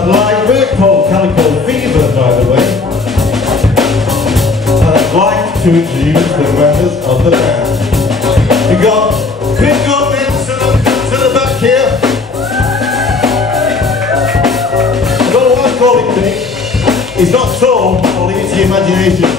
my we're called Calico Fever, by the way. I'd like to introduce the members of the band. We got Pete Goodman to the, to the back here. I don't know why I call. He's not tall, I'll leave it to your imagination.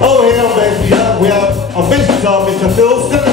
Oh, here on we have, we have on bass guitar Mr. Phil Sutherland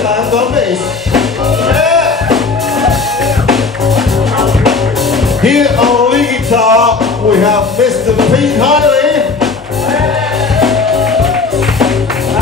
Here on lead guitar, we have Mr. Pete Hiley.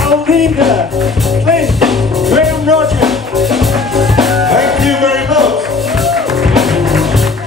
Al Leader, Clint, Graham Rogers. Thank you very much.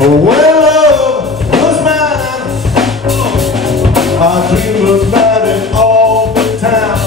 Well, love was mine. I dream was mine all the time.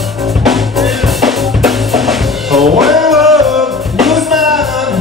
Well, love was mine.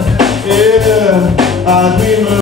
Yeah, I dream